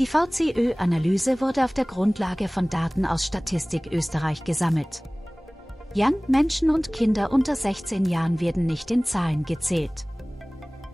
Die VCÖ-Analyse wurde auf der Grundlage von Daten aus Statistik Österreich gesammelt. Young Menschen und Kinder unter 16 Jahren werden nicht in Zahlen gezählt.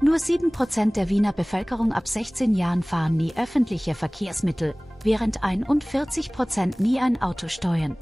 Nur 7% der Wiener Bevölkerung ab 16 Jahren fahren nie öffentliche Verkehrsmittel, während 41% nie ein Auto steuern.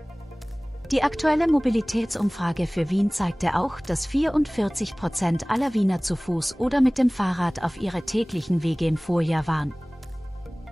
Die aktuelle Mobilitätsumfrage für Wien zeigte auch, dass 44% aller Wiener zu Fuß oder mit dem Fahrrad auf ihre täglichen Wege im Vorjahr waren.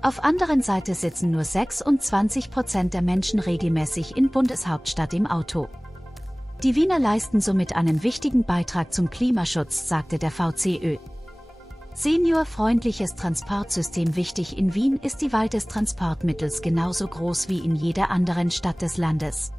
Auf anderen Seite sitzen nur 26% der Menschen regelmäßig in Bundeshauptstadt im Auto. Die Wiener leisten somit einen wichtigen Beitrag zum Klimaschutz, sagte der VCÖ. Seniorfreundliches Transportsystem wichtig in Wien ist die Wahl des Transportmittels genauso groß wie in jeder anderen Stadt des Landes.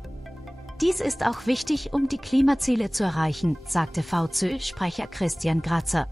Dies ist auch wichtig, um die Klimaziele zu erreichen, sagte VCÖ-Sprecher Christian Grazer.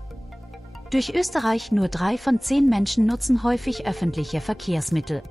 Durch Österreich nur drei von zehn Menschen nutzen häufig öffentliche Verkehrsmittel.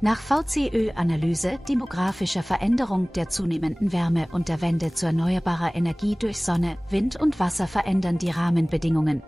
Nach VCÖ-Analyse demografischer Veränderung der zunehmenden Wärme und der Wende zu erneuerbarer Energie durch Sonne, Wind und Wasser verändern die Rahmenbedingungen.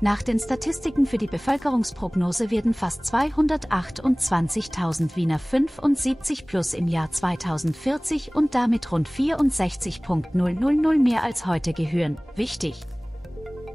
Nach den Statistiken für die Bevölkerungsprognose werden fast 228.000 Wiener 75 plus im Jahr 2040 und damit rund 64.000 mehr als heute gehören. Wichtig!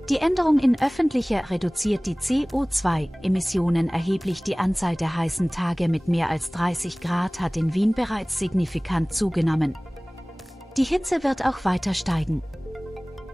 Die Änderung in öffentlicher reduziert die CO2-Emissionen erheblich. Die Anzahl der heißen Tage mit mehr als 30 Grad hat in Wien bereits signifikant zugenommen. Die Hitze wird auch weiter steigen.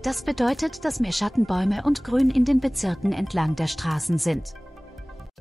Das bedeutet, dass mehr Schattenbäume und Grün in den Bezirken entlang der Straßen sind.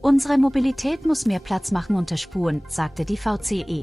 Unsere Mobilität muss mehr Platz machen unter Spuren, sagte die VCE.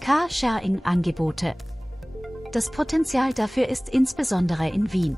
Car-Sharing-Angebote. Das Potenzial dafür ist insbesondere in Wien.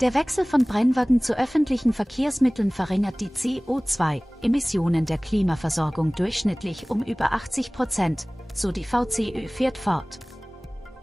Der Wechsel von Brennwagen zu öffentlichen Verkehrsmitteln verringert die CO2-Emissionen der Klimaversorgung durchschnittlich um über 80 Prozent, so die VCÖ fährt fort.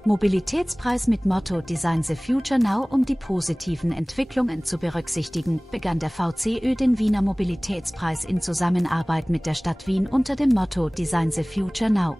Mobilitätspreis mit Motto Design the Future Now um die positiven Entwicklungen zu berücksichtigen, begann der VCÖ den Wiener Mobilitätspreis in Zusammenarbeit mit der Stadt Wien unter dem Motto Design the Future Now.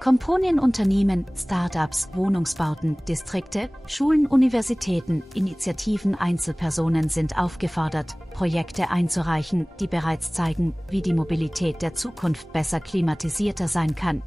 Komponienunternehmen, Startups, Wohnungsbauten, Distrikte, Schulen, Universitäten, Initiativen, Einzelpersonen sind aufgefordert, Projekte einzureichen, die bereits zeigen, wie die Mobilität der Zukunft besser klimatisierter sein kann.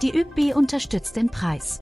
Die ÜB unterstützt den Preis.